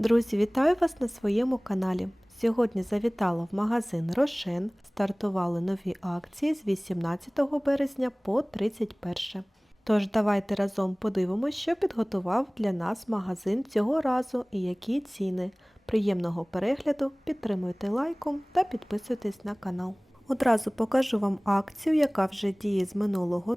Друзі, вітаю вас на своєму каналі. Сьогодні завітала в магазин Рошен. Стартували нові акції з 18 березня по 31. Тож давайте разом подивимося, що підготував для нас магазин цього разу і які ціни. Приємного перегляду, підтримуйте лайком та підписуйтесь на канал. Одразу покажу вам акцію, яка вже діє з минулого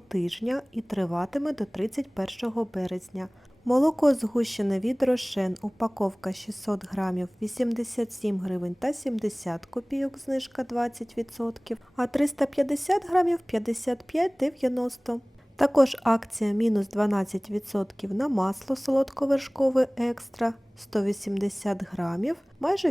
тижня і триватиме до 31 березня. Молоко згущене від Рошен, упаковка 600 грамів 87 гривень та 70 копійок, знижка 20%, а 350 грамів 55,90. Також акція мінус 12% на масло солодковершкове екстра 180 грамів, майже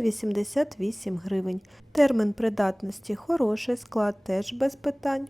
88 гривень. Термін придатності хороший, склад теж без питань.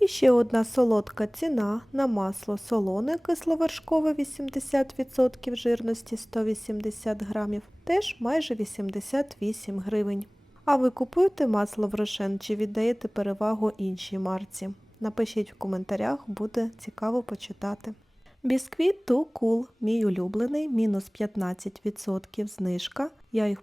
І ще одна солодка ціна на масло солоне кисловершкове 80% жирності 180 грамів, теж майже 88 гривень. А ви купуєте масло в Рошен чи віддаєте перевагу іншій марці? Напишіть в коментарях, буде цікаво почитати. Бісквіт Too Cool, мій улюблений, мінус 15% знижка. Я їх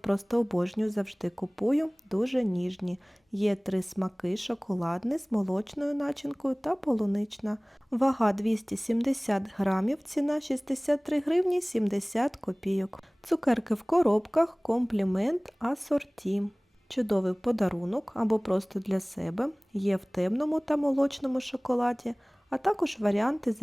просто обожнюю, завжди купую, дуже ніжні. Є три смаки: шоколадний з молочною начинкою та полунична. Вага 270 грамів, ціна 63 гривні 70 копійок. Цукерки в коробках, комплімент асорті. Чудовий подарунок або просто для себе. Є в темному та молочному шоколаді, а також варіанти з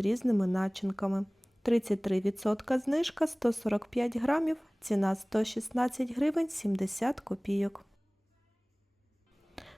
різними начинками. 33% знижка 145 грамів, ціна 116 гривень 70 копійок.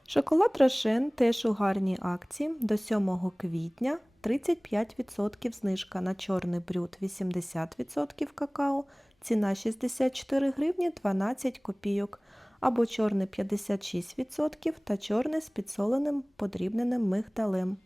Шоколад Рошен теж у гарній акції до 7 квітня 35% знижка на чорний брюд 80% какао, ціна 64 гривні 12 копійок, або чорний 56% та чорний з підсоленим подрібненим мигдалем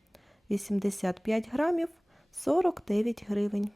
85 грамів 49 гривень.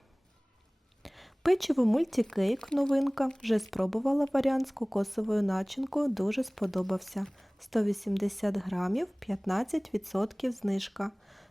Печиво мультикейк новинка. Вже спробувала варіант з кокосовою начинкою, дуже сподобався. 180 грамів, 15% знижка.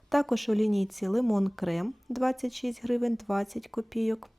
Також у лінійці лимон крем 26 гривень 20 копійок.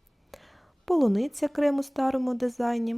Полуниця крем у старому дизайні.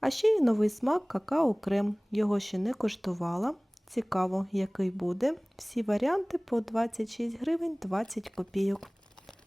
А ще є новий смак какао-крем. Його ще не коштувала. Цікаво, який буде. Всі варіанти по 26 гривень 20 копійок.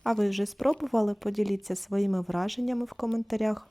А ви вже спробували? Поділіться своїми враженнями в коментарях.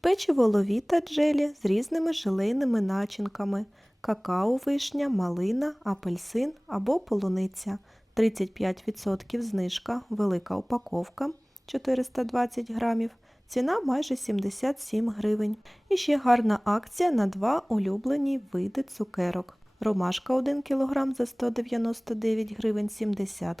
Печиво ловіта джелі з різними желейними начинками. Какао, вишня, малина, апельсин або полуниця. 35% знижка, велика упаковка 420 грамів. Ціна майже 77 гривень. І ще гарна акція на два улюблені види цукерок. Ромашка 1 кг за 199 гривень 70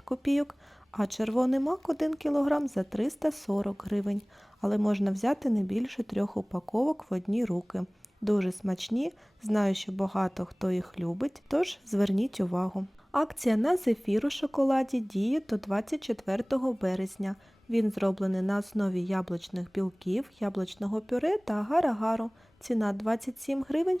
копійок, а червоний мак 1 кг за 340 гривень. Але можна взяти не більше трьох упаковок в одні руки. Дуже смачні, знаю, що багато хто їх любить, тож зверніть увагу. Акція на зефір у шоколаді діє до 24 березня. Він зроблений на основі яблучних білків, яблучного пюре та агар-агару. Ціна 27 гривень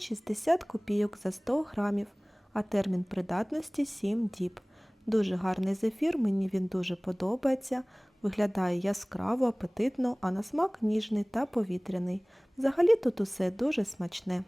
60 копійок за 100 грамів, а термін придатності 7 діб. Дуже гарний зефір, мені він дуже подобається. Виглядає яскраво, апетитно, а на смак ніжний та повітряний. Взагалі тут усе дуже смачне.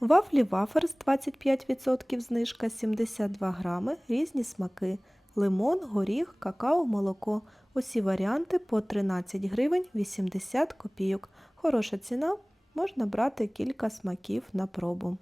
Вафлі ваферс 25% знижка 72 грами, різні смаки. Лимон, горіх, какао, молоко. Усі варіанти по 13 гривень 80 копійок. Хороша ціна, можна брати кілька смаків на пробу.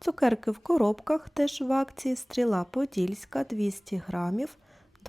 Цукерки в коробках теж в акції стріла Подільська 200 грамів,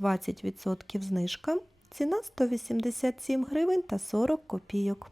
20% знижка. Ціна 187 гривень та 40 копійок.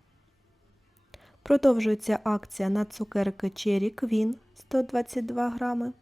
Продовжується акція на цукерки Cherry Queen 122 грами.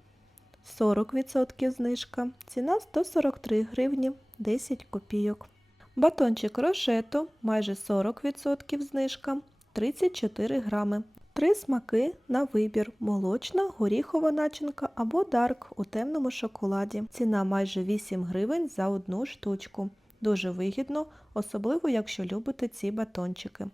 40% знижка. Ціна 143 гривні 10 копійок. Батончик рошето майже 40% знижка 34 грами. Три смаки на вибір: молочна, горіхова начинка або дарк у темному шоколаді. Ціна майже 8 гривень за одну штучку. Дуже вигідно, особливо якщо любите ці батончики.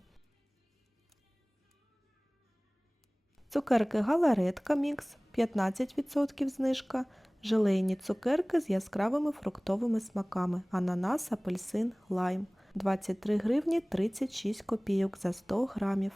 Цукерки галаретка мікс 15% знижка, желейні цукерки з яскравими фруктовими смаками ананас, апельсин, лайм 23 гривні 36 копійок за 100 грамів.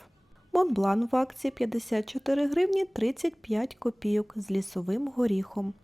Монблан в акції 54 гривні 35 копійок з лісовим горіхом.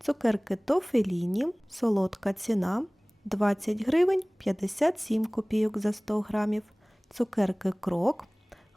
Цукерки Тофеліні, солодка ціна 20 гривень 57 копійок за 100 грамів. Цукерки Крок,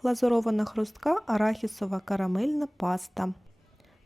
глазурована хрустка арахісова карамельна паста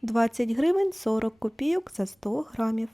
20 гривень 40 копійок за 100 грамів.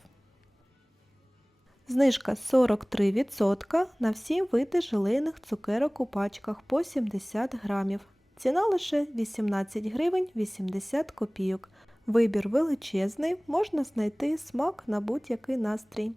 Знижка 43% на всі види желейних цукерок у пачках по 70 грамів. Ціна лише 18 гривень 80 копійок. Вибір величезний, можна знайти смак на будь-який настрій.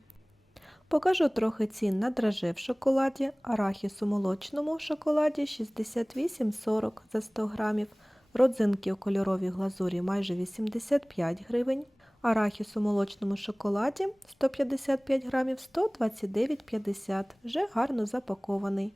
Покажу трохи цін на драже в шоколаді, арахіс у молочному шоколаді 68,40 за 100 грамів, родзинки у кольоровій глазурі майже 85 гривень, арахіс у молочному шоколаді 155 грамів 129,50, вже гарно запакований.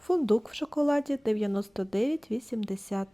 Фундук в шоколаді 99,80.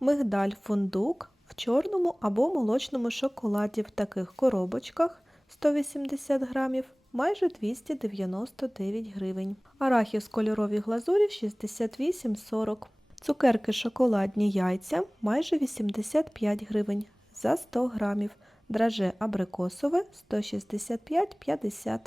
Мигдаль фундук в чорному або молочному шоколаді в таких коробочках 180 грамів, майже 299 гривень. Арахіс в кольоровій глазурі 68,40. Цукерки шоколадні яйця майже 85 гривень за 100 грамів. Драже абрикосове 165,50.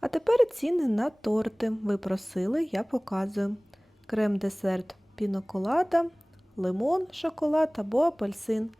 А тепер ціни на торти. Ви просили, я показую. Крем-десерт піноколада, лимон, шоколад або апельсин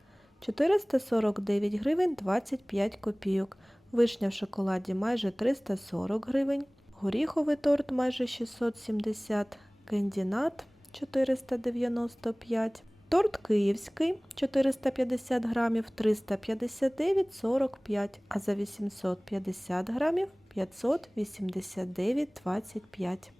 449 гривень 25 копійок. Вишня в шоколаді майже 340 гривень. Горіховий торт майже 670, кендінат 495. Торт київський 450 грамів 359,45, а за 850 грамів 589,25.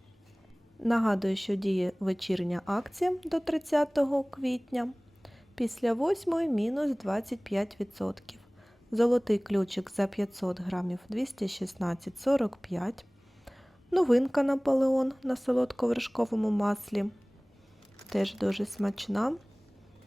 Нагадую, що діє вечірня акція до 30 квітня. Після 8 мінус 25%. Золотий ключик за 500 грамів 216,45. Новинка Наполеон на солодковершковому маслі. Теж дуже смачна.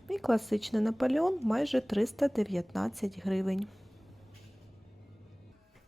І класичний Наполеон майже 319 гривень.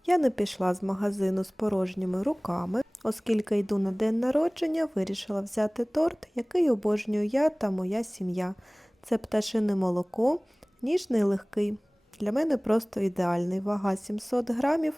Я не пішла з магазину з порожніми руками, оскільки йду на день народження, вирішила взяти торт, який обожнюю я та моя сім'я. Це пташине молоко, ніжний легкий. Для мене просто ідеальний. Вага 700 грамів,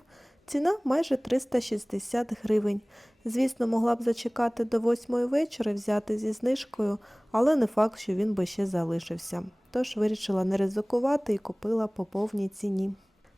ціна майже 360 гривень. Звісно, могла б зачекати до 8 вечора взяти зі знижкою, але не факт, що він би ще залишився. Тож вирішила не ризикувати і купила по повній ціні.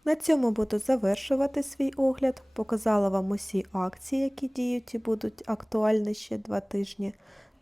На цьому буду завершувати свій огляд. Показала вам усі акції, які діють і будуть актуальні ще два тижні.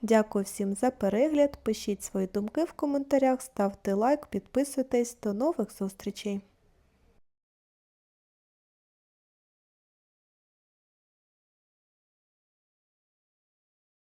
Дякую всім за перегляд. Пишіть свої думки в коментарях, ставте лайк, підписуйтесь. До нових зустрічей!